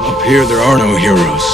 Up here, there are no heroes.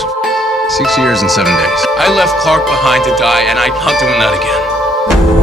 Six years and seven days. I left Clarke behind to die, and I'm not doing that again.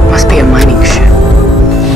Must be a mining ship.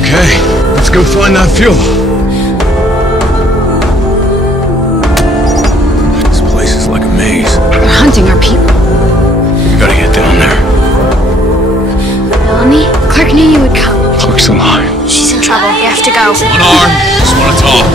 Okay, let's go find that fuel. This place is like a maze. They're hunting our people. We gotta get down there. Melanie? Clarke knew you would come. Clarke's alive. She's in trouble. We have to go. One arm. Just want to talk.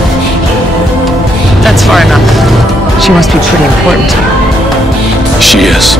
That's far enough. She must be pretty important to you. She is.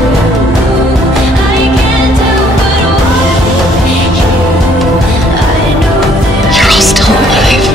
You're all still alive.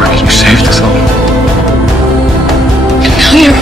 Mark, you saved us all. And now you're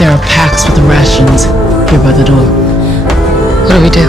There are packs with the rations here by the door. What do we do?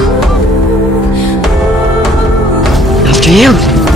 After you.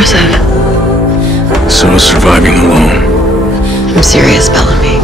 Impressive. So surviving alone. I'm serious, Bellamy.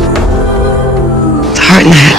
It's heart in the head.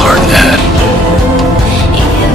Hard in the head.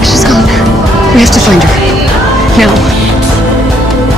She's gone. We have to find her. Now.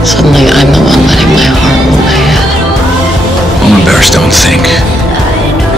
Suddenly, I'm the one letting my heart rule my head. I'm embarrassed, don't think.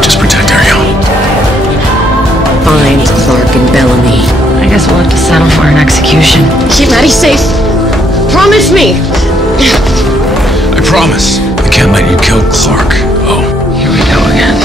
Just protect Ariel. Find Clarke and Bellamy. I guess we'll have to settle for an execution. Keep Madi safe. Promise me. I promise. I can't let you kill Clarke. Oh, Here we go again.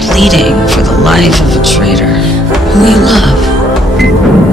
Pleading for the life of a traitor who you love.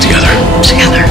together. Together.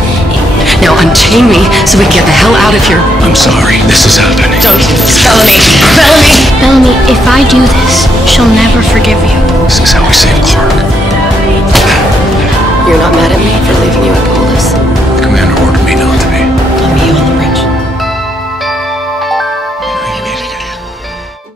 Now unchain me so we can get the hell out of here. I'm sorry. This is happening. Don't. Bellamy. Bellamy. Bellamy, if I do this, she'll never forgive you. This is how we save Clarke. You're not mad at me for leaving you at Polis. The commander